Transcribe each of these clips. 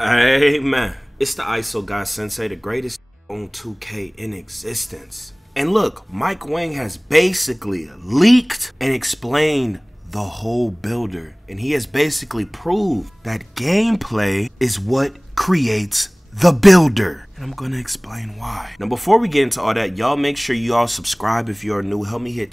Amen. It's the ISO guy Sensei, the greatest on 2K in existence. And look, Mike Wang has basically leaked and explained the whole builder. And he has basically proved that gameplay is what creates the builder. And I'm gonna explain why. Now, before we get into all that, y'all make sure you all subscribe if you are new. Help me hit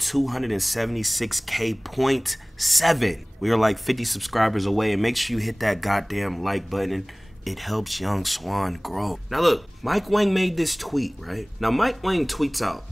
276k point seven. We are like 50 subscribers away, and make sure you hit that goddamn like button. It helps Young Swan grow. Now look, Mike Wang made this tweet, right? Now Mike Wang tweets out,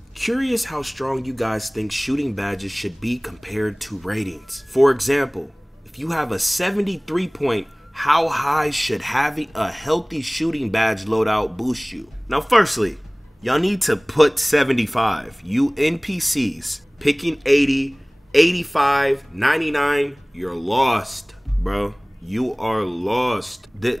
Curious how strong you guys think shooting badges should be compared to ratings. For example, if you have a 73 point how high should having a healthy shooting badge loadout boost you? Now, firstly, y'all need to put 75. You NPCs picking 80, 85, 99, you're lost, bro you are lost. Th-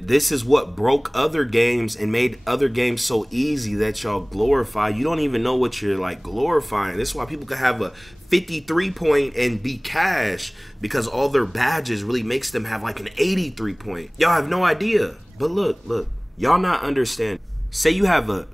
this is what broke other games and made other games so easy that y'all glorify. You don't even know what you're like glorifying. This is why people can have a 53 point and be cash because all their badges really makes them have like an 83 point. Y'all have no idea. But look, look, y'all not understand. Say you have a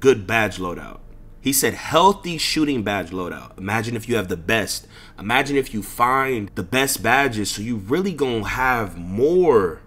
good badge loadout he said healthy shooting badge loadout. Imagine if you have the best. Imagine if you find the best badges so you really gonna have more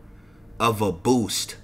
of a boost.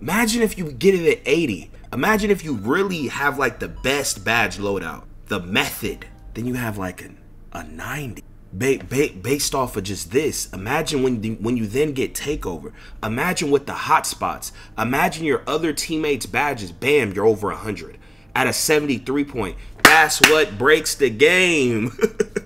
Imagine if you get it at 80. Imagine if you really have like the best badge loadout, the method. Then you have like an, a 90. Ba ba based off of just this, imagine when the, when you then get takeover. Imagine with the hotspots. Imagine your other teammates' badges. Bam, you're over 100 at a 73 point. That's what breaks the game.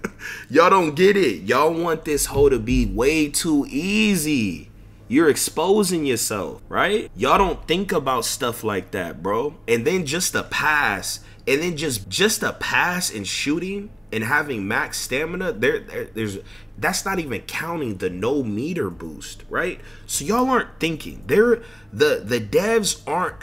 Y'all don't get it. Y'all want this hole to be way too easy. You're exposing yourself, right? Y'all don't think about stuff like that, bro. And then just a pass, and then just just a pass and shooting and having max stamina, there, there there's that's not even counting the no meter boost, right? So y'all aren't thinking. They're the the devs aren't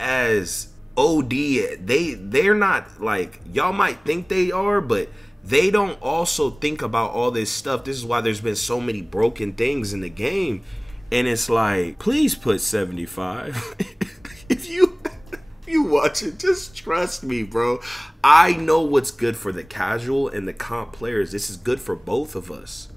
as OD. They they're not like y'all might think they are, but they don't also think about all this stuff. This is why there's been so many broken things in the game. And it's like, please put 75. if you if you watch it, just trust me, bro. I know what's good for the casual and the comp players. This is good for both of us.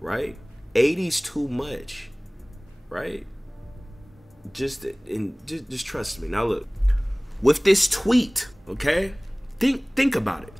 Right? 80's too much. Right? Just and just, just trust me. Now look, with this tweet, okay? Think think about it.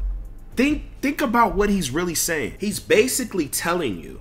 Think think about what he's really saying. He's basically telling you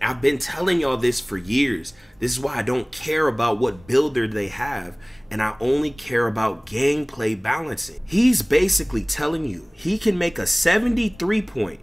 I've been telling y'all this for years. This is why I don't care about what builder they have, and I only care about gameplay balancing. He's basically telling you he can make a 73 point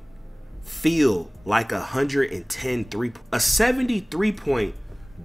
feel like a 110 three. A 73 point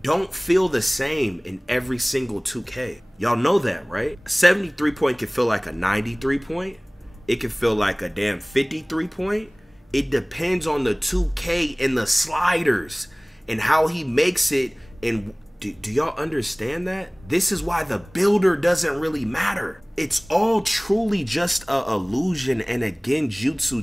don't feel the same in every single 2K. Y'all know that, right? A 73 point can feel like a 93 point. It can feel like a damn 53 point. It depends on the 2K and the sliders and how he makes it. And do, do y'all understand that? This is why the builder doesn't really matter. It's all truly just a illusion and a genjutsu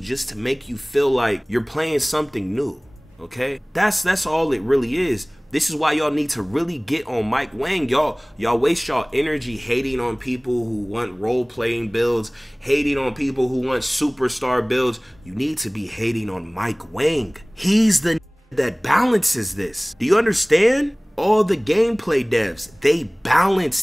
just to make you feel like you're playing something new. Okay? That's that's all it really is. This is why y'all need to really get on Mike Wang. Y'all, y'all waste y'all energy hating on people who want role-playing builds, hating on people who want superstar builds. You need to be hating on Mike Wang. He's the that balances this. Do you understand? All the gameplay devs, they balance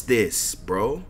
this, bro.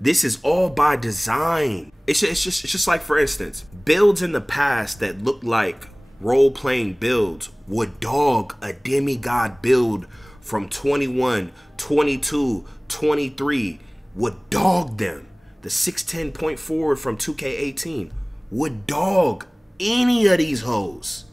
This is all by design. It's just, it's just, it's just like, for instance, builds in the past that looked like role playing builds would dog a demigod build from 21, 22, 23, would dog them. The 610 point forward from 2K18 would dog any of these hoes.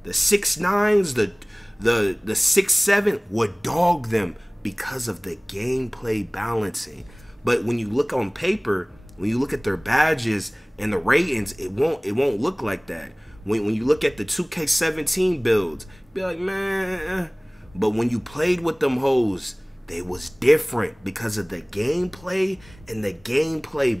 The six nines, the the the six seven would dog them because of the gameplay balancing. But when you look on paper, when you look at their badges and the ratings, it won't it won't look like that. When, when you look at the 2K17 builds, be like, man. But when you played with them hoes, they was different because of the gameplay and the gameplay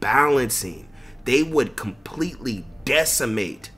balancing. They would completely decimate.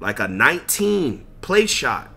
Like a 19 play shot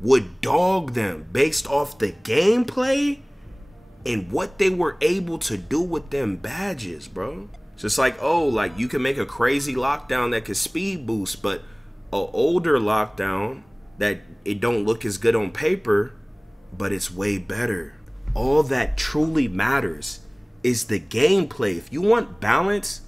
would dog them based off the gameplay and what they were able to do with them badges, bro. Just like, oh, like you can make a crazy lockdown that could speed boost, but a older lockdown that it don't look as good on paper, but it's way better. All that truly matters is the gameplay. If you want balance,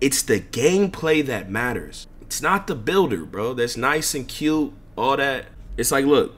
it's the gameplay that matters. It's not the builder, bro. That's nice and cute, all that. It's like, look,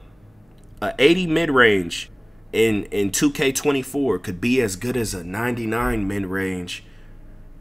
a 80 mid range in in 2K24 could be as good as a 99 mid range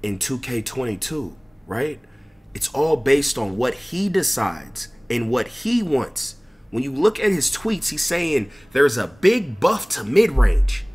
in 2K22, right? It's all based on what he decides and what he wants. When you look at his tweets, he's saying there's a big buff to mid range.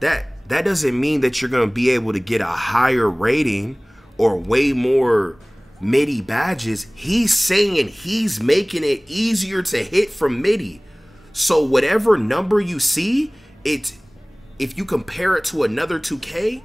That that doesn't mean that you're going to be able to get a higher rating or way more MIDI badges. He's saying he's making it easier to hit from MIDI. So whatever number you see, it if you compare it to another 2K,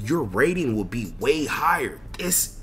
your rating will be way higher. This is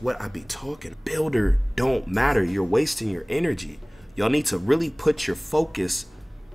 what I be talking. Builder don't matter. You're wasting your energy. Y'all need to really put your focus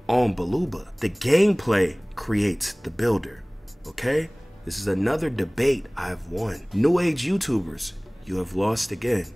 on Baluba. The gameplay creates the builder. Okay? This is another debate I've won. New age YouTubers, you have lost again.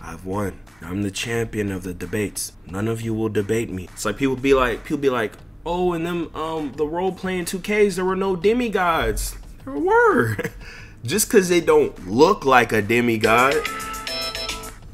I've won. I'm the champion of the debates. None of you will debate me. It's like people be like, people be like, oh, and them, um, the role playing 2Ks, there were no demigods. There were. Just because they don't look like a demigod,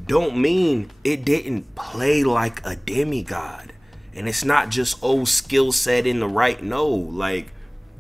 don't mean it didn't play like a demigod. And it's not just old skill set in the right no. Like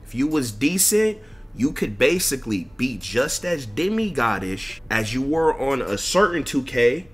if you was decent, you could basically be just as demigodish as you were on a certain 2K,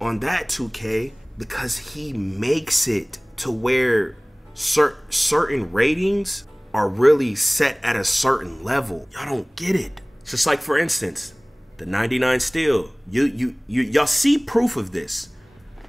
on that 2K, because he makes it to where cer- certain ratings are really set at a certain level. Y'all don't get it. Just like for instance, the 99 steel. You you you y'all see proof of this.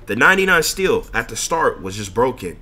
The 99 steel at the start was just broken.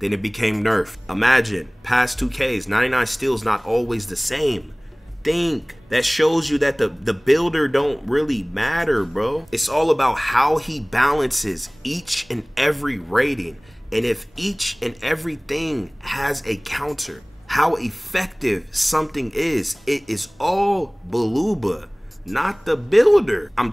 Then it became nerfed. Imagine, past 2Ks, 99 steel is not always the same. Think that shows you that the, the builder don't really matter, bro. It's all about how he balances each and every rating. And if each and everything has a counter, how effective something is, it is all Baluba, not the builder. I'm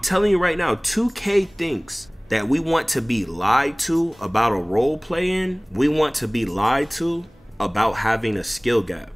telling you right now, 2K thinks that we want to be lied to about a role playing, we want to be lied to about having a skill gap.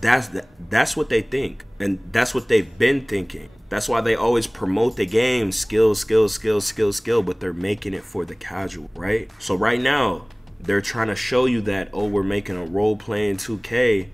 That's the, that's what they think, and that's what they've been thinking. That's why they always promote the game skill, skill, skill, skill, skill, but they're making it for the casual, right? So right now, they're trying to show you that oh, we're making a role playing 2K,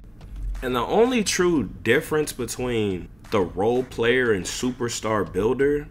and the only true difference between the role player and superstar builder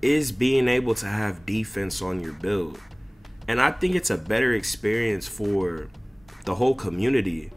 is being able to have defense on your build. And I think it's a better experience for the whole community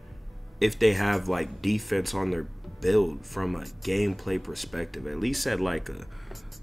if they have like defense on their build from a gameplay perspective, at least at like a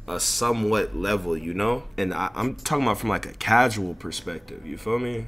a somewhat level, you know? And I, am talking about from like a casual perspective, you feel me?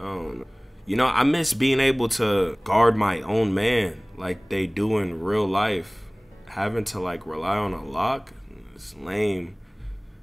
I. You know, I miss being able to guard my own man like they do in real life. Having to like rely on a lock, it's lame.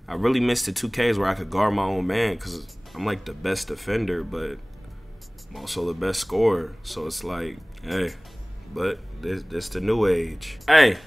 I really missed the 2Ks where I could guard my own man because I'm like the best defender, but I'm also the best scorer. So it's like, hey, but this this the new age. Hey,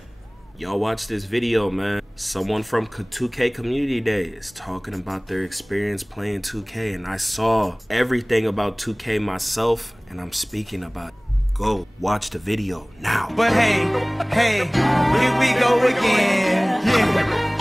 y'all watch this video, man. Someone from 2K Community Day is talking about their experience playing 2K, and I saw everything about 2K myself, and I'm speaking about it. Go watch the video now. But hey, hey, here we go again. Yeah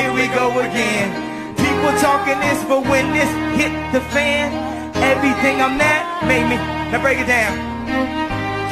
here we go again. People talking this, but when this hit the fan, everything I'm at made me. Now break it down.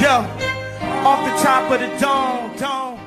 Yo, off the top of the dome, dome.